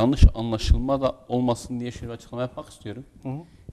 yanlış anlaşılma da olmasın diye şöyle açıklama yapmak istiyorum.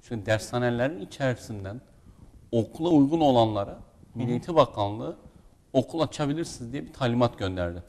Şimdi dershanelerin içerisinden okula uygun olanlara Milli Eğitim Bakanlığı okul açabilirsiniz diye bir talimat gönderdi.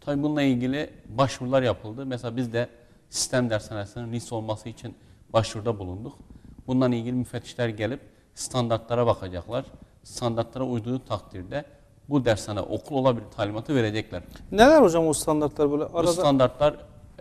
Tabii bununla ilgili başvurular yapıldı. Mesela biz de sistem dershanesinin lise olması için başvuruda bulunduk. Bundan ilgili müfettişler gelip standartlara bakacaklar. Standartlara uyduğu takdirde bu dershane okul olabilir talimatı verecekler. Neler hocam o standartlar böyle Bu arada? standartlar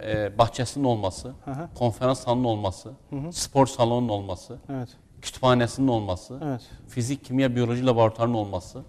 e, bahçesinin olması, hı. konferans salonunun olması, spor salonunun olması, Evet. kütüphanesinin olması, Evet. fizik, kimya, biyoloji laboratuvarının olması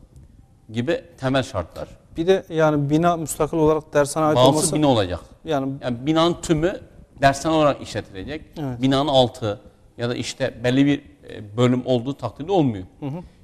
gibi temel şartlar. Bir de yani bina müstakil olarak dershane ait Bağımsız olması bina olacak. yani Yani binanın tümü dershane olarak işletilecek. Evet. Binanın altı ya da işte belli bir e, bölüm olduğu takdirde olmuyor.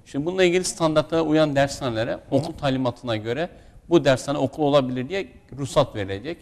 Şimdi bununla ilgili standartlara uyan dershanelere okul talimatına göre bu dershane okul olabilir diye ruhsat verilecek.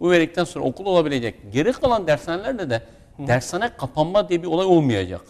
Bu verdikten sonra okul olabilecek. Geri kalan dershanelerde de dershane kapanma diye bir olay olmayacak.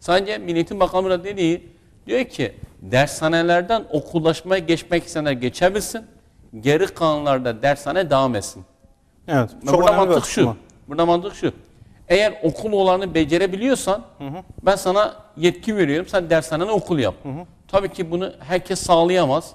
Sadece Milli Eğitim Bakanlığı da dediği diyor ki dershanelerden okullaşmaya geçmek isteyenler geçebilsin. Geri kalanlarda dershane devam etsin. evet. Çok Çok burada mantık şu. açıklama. Burada mantık şu. Eğer okul olanı becerebiliyorsan ben sana yetki veriyorum. Sen dershanene okul yap. Tabii ki bunu herkes sağlayamaz.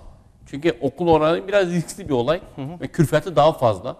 Çünkü okul oranı biraz riskli bir olay ve külfeti daha fazla.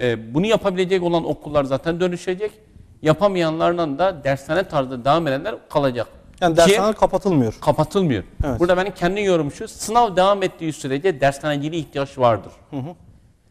Ee, bunu yapabilecek olan okullar zaten dönüşecek. Yapamayanlardan da dershane tarzı devam edenler kalacak. Yani Ki- dershane kapatılmıyor. kapatılmıyor. Evet. Burada benim kendi yorumum şu, sınav devam ettiği sürece dershaneciliğe ihtiyaç vardır.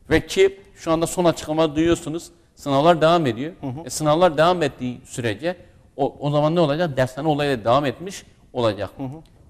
Ve ki şu anda son açıklama duyuyorsunuz, sınavlar devam ediyor. E, sınavlar devam ettiği sürece o, o zaman ne olacak? Dershane olayı da devam etmiş olacak.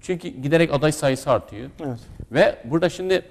Çünkü giderek aday sayısı artıyor. Evet. Ve burada şimdi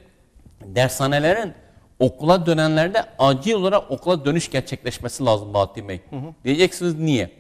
dershanelerin okula dönenlerde acil olarak okula dönüş gerçekleşmesi lazım Bahattin Bey. Diyeceksiniz niye?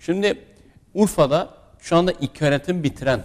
Şimdi Urfa'da şu anda ilk öğretim bitiren,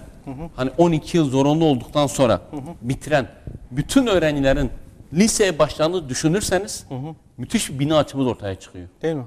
hani 12 yıl zorunlu olduktan sonra bitiren bütün öğrencilerin liseye başladığını düşünürseniz müthiş bir bina açımız ortaya çıkıyor. Değil mi?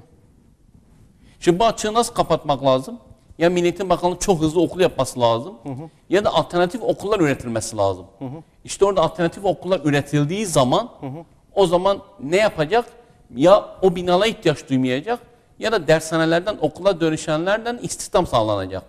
Şimdi bu açığı nasıl kapatmak lazım? Ya Milli Eğitim Bakanlığı çok hızlı okul yapması lazım ya da alternatif okullar üretilmesi lazım. İşte orada alternatif okullar üretildiği zaman o zaman ne yapacak? Ya o binalara ihtiyaç duymayacak ya da dershanelerden okula dönüşenlerden istihdam sağlanacak.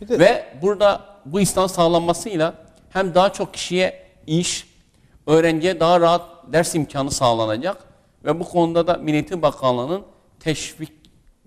Bir de Ve burada bu istihdam sağlanmasıyla hem daha çok kişiye iş, öğrenciye daha rahat ders imkanı sağlanacak ve bu konuda da Milli Eğitim Bakanlığı'nın teşvik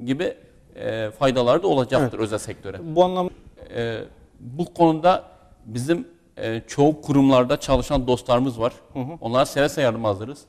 gibi e, faydaları da olacaktır özel sektöre. bu anlamda E, bu konuda bizim e, çoğu kurumlarda çalışan dostlarımız var. Onlara seve seve yardım hazırız.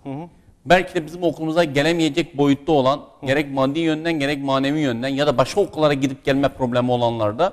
Belki de bizim okulumuza gelemeyecek boyutta olan gerek maddi yönden gerek manevi yönden ya da başka okullara gidip gelme problemi olanlarda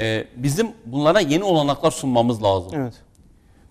e, bizim bunlara yeni olanaklar sunmamız lazım. evet.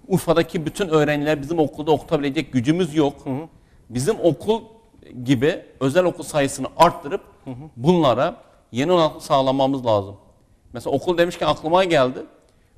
Urfa'daki bütün öğrenciler bizim okulda okutabilecek gücümüz yok. Bizim okul gibi özel okul sayısını arttırıp bunlara yeni olanaklar sağlamamız lazım. Mesela okul demişken aklıma geldi.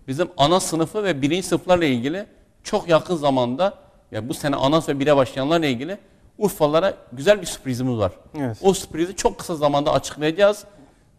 Bizim ana sınıfı ve birinci sınıflarla ilgili çok yakın zamanda ya bu sene ana ve bire başlayanlarla ilgili Urfalılara güzel bir sürprizimiz var. Evet. O sürprizi çok kısa zamanda açıklayacağız.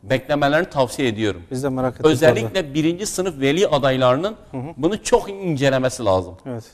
Beklemelerini tavsiye ediyorum. Biz de merak ettik. tabii. Özellikle birinci sınıf veli adaylarının bunu çok incelemesi lazım. Evet.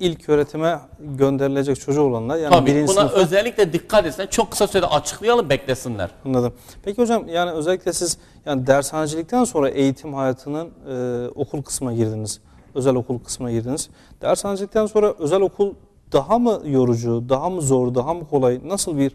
İlk öğretime gönderilecek çocuğu olanlar yani Tabii birinci buna sınıfa özellikle dikkat etsinler. Çok kısa sürede açıklayalım beklesinler. Anladım. Peki hocam yani özellikle siz yani dershanecilikten sonra eğitim hayatının e, okul kısmına girdiniz. Özel okul kısmına girdiniz. Dershanecilikten sonra özel okul daha mı yorucu, daha mı zor, daha mı kolay? Nasıl bir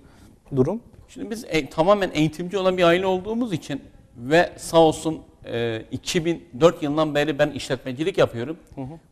durum? Şimdi biz e- tamamen eğitimci olan bir aile olduğumuz için ve sağ olsun e, 2004 yılından beri ben işletmecilik yapıyorum.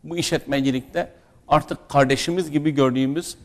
Bu işletmecilikte artık kardeşimiz gibi gördüğümüz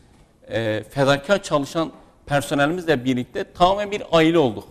e, fedakar çalışan personelimizle birlikte tamamen bir aile olduk.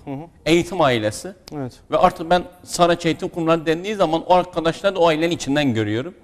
Eğitim ailesi. Evet. Ve artık ben Saraç Eğitim Kurumları dendiği zaman o arkadaşları da o ailenin içinden görüyorum.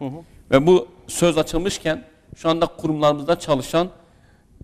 Ve bu söz açılmışken şu anda kurumlarımızda çalışan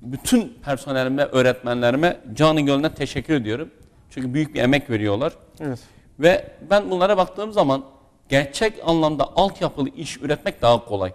bütün personelime, öğretmenlerime canı gönülden teşekkür ediyorum. Çünkü büyük bir emek veriyorlar. Evet. Ve ben bunlara baktığım zaman gerçek anlamda altyapılı iş üretmek daha kolay.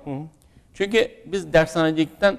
Çünkü biz dershanecilikten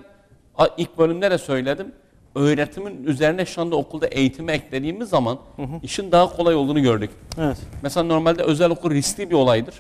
ilk bölümde de söyledim. Öğretimin üzerine şu anda okulda eğitimi eklediğimiz zaman işin daha kolay olduğunu gördük. Evet. Mesela normalde özel okul riskli bir olaydır.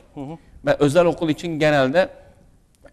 Ve özel okul için genelde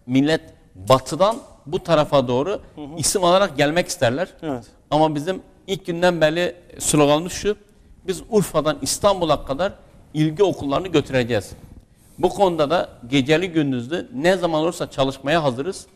millet batıdan bu tarafa doğru isim alarak gelmek isterler. Evet. Ama bizim ilk günden beri sloganımız şu. Biz Urfa'dan İstanbul'a kadar ilgi okullarını götüreceğiz. Bu konuda da geceli gündüzlü ne zaman olursa çalışmaya hazırız.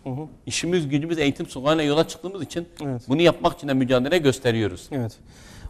İşimiz gücümüz eğitim sokağıyla yola çıktığımız için Evet. bunu yapmak için de mücadele gösteriyoruz. Evet.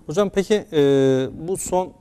Hocam peki e, bu son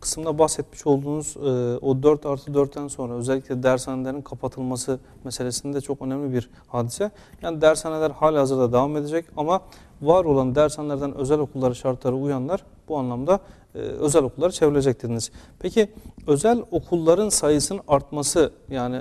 kısımda bahsetmiş olduğunuz e, o 4 artı 4'ten sonra özellikle dershanelerin kapatılması meselesinde çok önemli bir hadise. Yani dershaneler hala hazırda devam edecek ama var olan dershanelerden özel okulları şartları uyanlar bu anlamda e, özel okullara çevrilecek dediniz. Peki özel okulların sayısının artması yani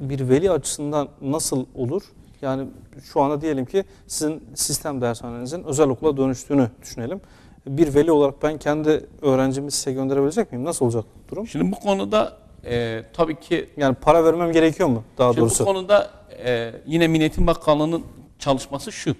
bir veli açısından nasıl olur? Yani şu anda diyelim ki sizin sistem dershanenizin özel okula dönüştüğünü düşünelim. Bir veli olarak ben kendi öğrencimi size gönderebilecek miyim? Nasıl olacak durum? Şimdi bu konuda e, tabii ki Yani para vermem gerekiyor mu daha Şimdi doğrusu? bu konuda e, yine Milli Eğitim Bakanlığı'nın çalışması şu.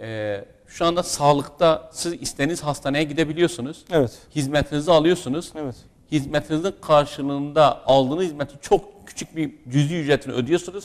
E, şu anda sağlıkta siz istediğiniz hastaneye gidebiliyorsunuz. Evet. Hizmetinizi alıyorsunuz. Evet. Hizmetinizin karşılığında aldığınız hizmeti çok küçük bir cüzi ücretini ödüyorsunuz.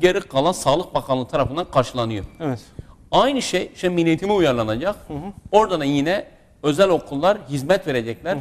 Geri kalan Sağlık Bakanlığı tarafından karşılanıyor. Evet. Aynı şey şimdi Milli Eğitim'e uyarlanacak. Orada da yine özel okullar hizmet verecekler.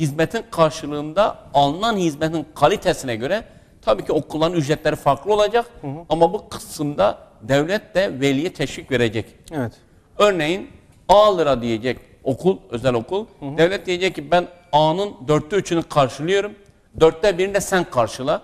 Hizmetin karşılığında alınan hizmetin kalitesine göre tabii ki okulların ücretleri farklı olacak. Ama bu kısımda devlet de veliye teşvik verecek. Evet. Örneğin A lira diyecek okul, özel okul. Devlet diyecek ki ben A'nın dörtte üçünü karşılıyorum. Dörtte birini de sen karşıla.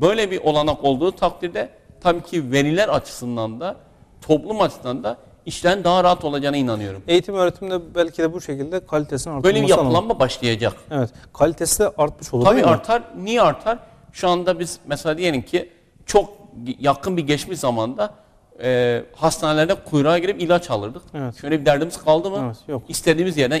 Böyle bir olanak olduğu takdirde tabii ki veriler açısından da toplum açısından da işlerin daha rahat olacağına inanıyorum. Eğitim öğretimde belki de bu şekilde kalitesinin artması Böyle bir yapılanma başlayacak. Evet. Kalitesi de artmış olur Tabii artar. Niye artar? Şu anda biz mesela diyelim ki çok yakın bir geçmiş zamanda e, hastanelerde kuyruğa girip ilaç alırdık. Evet. Şöyle bir derdimiz kaldı mı? Evet, yok. İstediğimiz yerden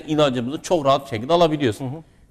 ilacımızı çok rahat bir şekilde alabiliyoruz.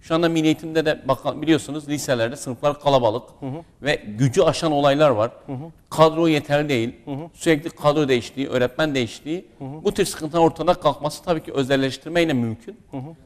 Şu anda Milli Eğitim'de de bakan, biliyorsunuz liselerde sınıflar kalabalık ve gücü aşan olaylar var. Kadro yeterli değil. Sürekli kadro değiştiği, öğretmen değiştiği. Bu tür sıkıntılar ortadan kalkması tabii ki özelleştirmeyle mümkün.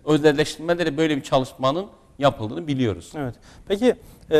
Özelleştirmede de böyle bir çalışmanın yapıldığını biliyoruz. Evet. Peki e,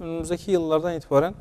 önümüzdeki yıllardan itibaren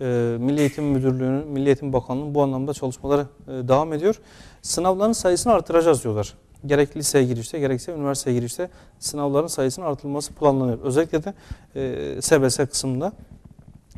e, Milli Eğitim Müdürlüğü'nün, Milli Eğitim Bakanlığı'nın bu anlamda çalışmaları e, devam ediyor. Sınavların sayısını artıracağız diyorlar. Gerek liseye girişte gerekse üniversiteye girişte sınavların sayısının artırılması planlanıyor. Özellikle de e, SBS kısmında.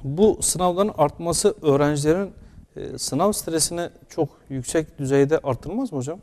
Bu sınavların artması öğrencilerin e, sınav stresini çok yüksek düzeyde arttırmaz mı hocam?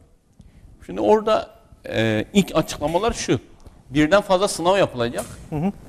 Şimdi orada e, ilk açıklamalar şu. Birden fazla sınav yapılacak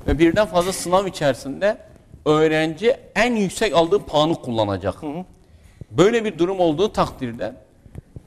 ve birden fazla sınav içerisinde öğrenci en yüksek aldığı puanı kullanacak. Böyle bir durum olduğu takdirde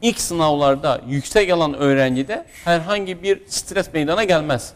ilk sınavlarda yüksek alan öğrencide herhangi bir stres meydana gelmez.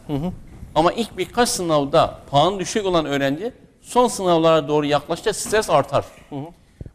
Ama ilk birkaç sınavda puan düşük olan öğrenci son sınavlara doğru yaklaşınca stres artar.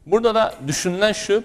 Burada da düşünülen şu,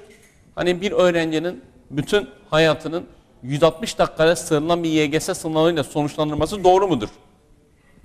hani bir öğrencinin bütün hayatının 160 dakikaya sığınılan bir YGS sınavıyla sonuçlandırması doğru mudur?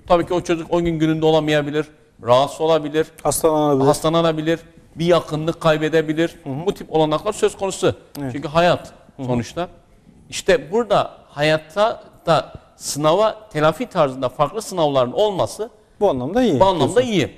Tabii ki o çocuk o gün gününde olamayabilir, rahatsız olabilir, Hastalanabilir. hastalanabilir, bir yakınlık kaybedebilir. Bu tip olanaklar söz konusu. Çünkü hayat sonuçta. İşte burada hayatta da sınava telafi tarzında farklı sınavların olması bu anlamda iyi. bu anlamda diyorsun. iyi.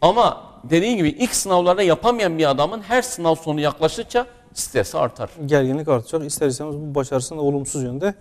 Ama dediğim gibi ilk sınavlarda yapamayan bir adamın her sınav sonu yaklaştıkça stresi artar. gerginlik artacak. İster istemez bu başarısını olumsuz yönde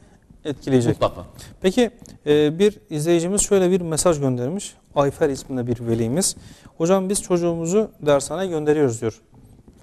etkileyecek. Mutlaka. Peki e, bir izleyicimiz şöyle bir mesaj göndermiş. Ayfer isminde bir velimiz. Hocam biz çocuğumuzu dershaneye gönderiyoruz diyor.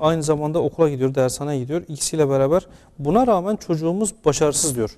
Aynı zamanda okula gidiyor, dershaneye gidiyor. İkisiyle beraber buna rağmen çocuğumuz başarısız diyor.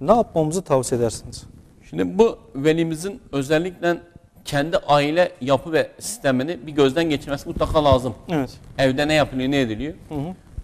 Ne yapmamızı tavsiye edersiniz? Şimdi bu velimizin özellikle kendi aile yapı ve sistemini bir gözden geçirmesi mutlaka lazım. Evet. Evde ne yapılıyor, ne ediliyor?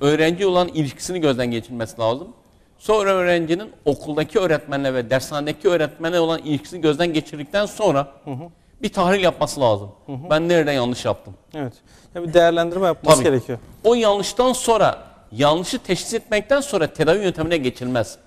Öğrenci olan ilişkisini gözden geçirmesi lazım. Sonra öğrencinin okuldaki öğretmenle ve dershanedeki öğretmenle olan ilişkisini gözden geçirdikten sonra bir tahlil yapması lazım. Ben nerede yanlış yaptım? Evet. Yani bir değerlendirme yapması Tabii. gerekiyor. O yanlıştan sonra, yanlışı teşhis etmekten sonra tedavi yöntemine geçilmez.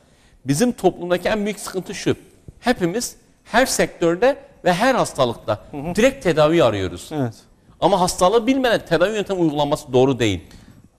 Bizim toplumdaki en büyük sıkıntı şu. Hepimiz her sektörde ve her hastalıkta direkt tedavi arıyoruz. Evet. Ama hastalığı bilmeden tedavi yöntemi uygulanması doğru değil.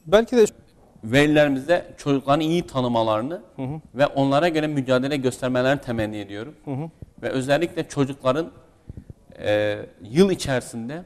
Belki de Velilerimizde çocukların iyi tanımalarını ve onlara göre mücadele göstermelerini temenni ediyorum. Ve özellikle çocukların e, yıl içerisinde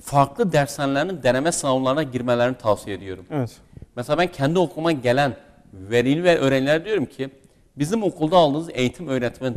farklı dershanelerin deneme sınavlarına girmelerini tavsiye ediyorum. evet. Mesela ben kendi okuluma gelen velili ve öğrencilere diyorum ki Bizim okulda aldığınız eğitim öğretmen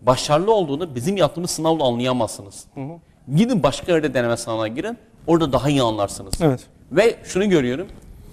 başarılı olduğunu bizim yaptığımız sınavla anlayamazsınız. Gidin başka yerde deneme sınavına girin. Orada daha iyi anlarsınız. Evet. Ve şunu görüyorum.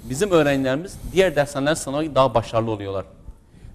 Bizim öğrencilerimiz diğer dershanelerin sınavı daha başarılı oluyorlar.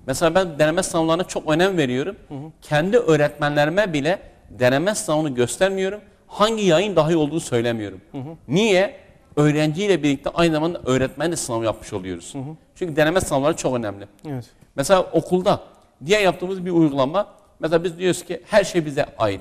Mesela ben deneme sınavlarına çok önem veriyorum. Kendi öğretmenlerime bile deneme sınavını göstermiyorum. Hangi yayın daha iyi olduğunu söylemiyorum. Niye? Öğrenciyle birlikte aynı zamanda öğretmen de sınav yapmış oluyoruz. Çünkü deneme sınavları çok önemli. Evet. Mesela okulda diğer yaptığımız bir uygulama. Mesela biz diyoruz ki her şey bize ait.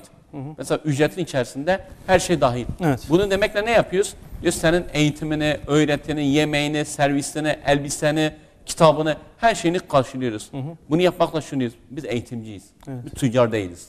Mesela ücretin içerisinde her şey dahil. Evet. Bunun demekle ne yapıyoruz? Diyoruz senin eğitimini, öğretini, yemeğini, servisini, elbiseni, kitabını, her şeyini karşılıyoruz. Bunu yapmakla şunu diyoruz. Biz eğitimciyiz. Biz tüccar değiliz.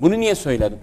Bunu niye söyledim?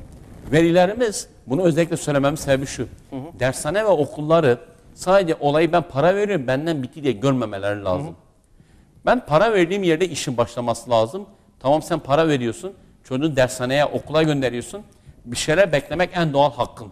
Velilerimiz, bunu özellikle söylememin sebebi şu. Dershane ve okulları sadece olayı ben para veriyorum, benden bitti diye görmemeleri lazım. Ben para verdiğim yerde işin başlaması lazım. Tamam sen para veriyorsun. Çocuğunu dershaneye, okula gönderiyorsun. Bir şeyler beklemek en doğal hakkın.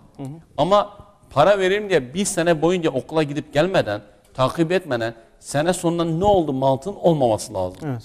Ama para veririm diye bir sene boyunca okula gidip gelmeden, takip etmeden sene sonunda ne oldu mantığın olmaması lazım. Evet.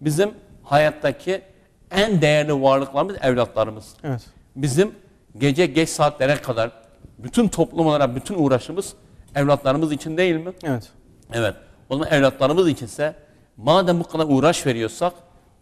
Bizim hayattaki en değerli varlıklarımız evlatlarımız. Evet. Bizim gece geç saatlere kadar bütün toplum olarak bütün uğraşımız evlatlarımız için değil mi? Evet. Evet. O zaman evlatlarımız içinse madem bu kadar uğraş veriyorsak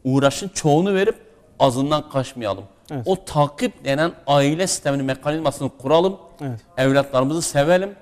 uğraşın çoğunu verip azından kaçmayalım. Evet. O takip denen aile sisteminin mekanizmasını kuralım. Evet. Evlatlarımızı sevelim.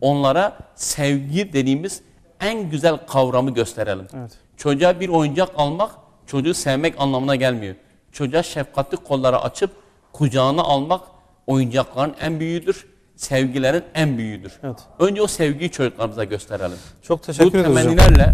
Onlara sevgi dediğimiz en güzel kavramı gösterelim. Evet. Çocuğa bir oyuncak almak çocuğu sevmek anlamına gelmiyor. Çocuğa şefkatli kolları açıp kucağına almak oyuncakların en büyüğüdür. Sevgilerin en büyüğüdür. Evet. Önce o sevgiyi çocuklarımıza gösterelim. Çok Bu teşekkür ederiz hocam. temennilerle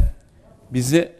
bizi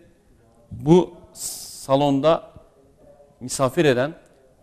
bu salonda misafir eden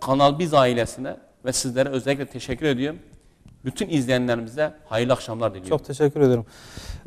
Kanal Biz ailesine ve sizlere özellikle teşekkür ediyorum. Bütün izleyenlerimize hayırlı akşamlar diliyorum. Çok teşekkür ederim.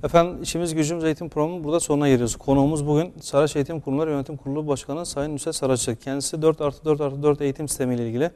Efendim işimiz gücümüz eğitim programı burada sonuna geliyoruz. Konuğumuz bugün Saraç Eğitim Kurumları Yönetim Kurulu Başkanı Sayın Nusret Saraççı. Kendisi 4 artı 4 artı 4 eğitim sistemiyle ilgili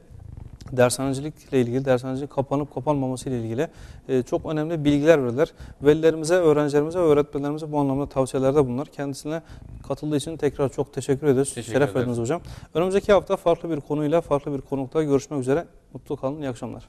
dershanecilikle ilgili, dershanecilik kapanıp kapanmaması ile ilgili e, çok önemli bilgiler verirler. Velilerimize, öğrencilerimize öğretmenlerimize bu anlamda tavsiyelerde bunlar. Kendisine katıldığı için tekrar çok teşekkür ediyoruz. Teşekkür Şeref verdiniz hocam. Önümüzdeki hafta farklı bir konuyla, farklı bir konukla görüşmek üzere. Mutlu kalın, iyi akşamlar.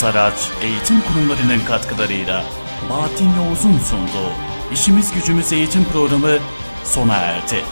Saraç Eğitim Kurumları'nın katkılarıyla Bahattin Yavuz'un sunduğu İşimiz Gücümüz Eğitim Programı sona erdi.